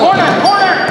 Corner, corner.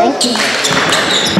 Get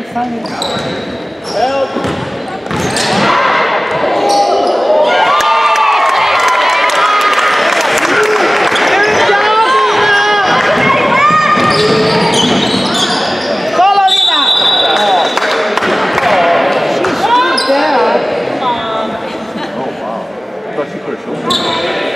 Very funny. Follow Lena. She's still there.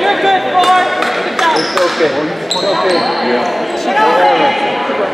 You're good, Ford. Good job.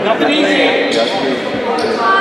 Nothing easy.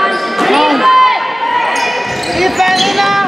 Defense, Lena. Oh,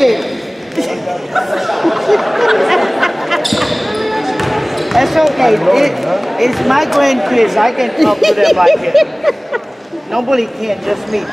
it. That's okay. It, it's my grandkids. I can talk to them like it. Nobody can, just me.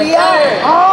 Yeah. Oh.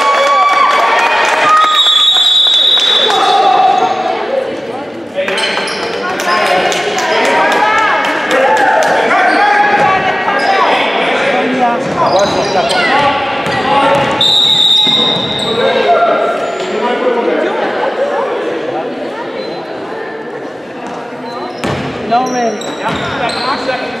Five seconds.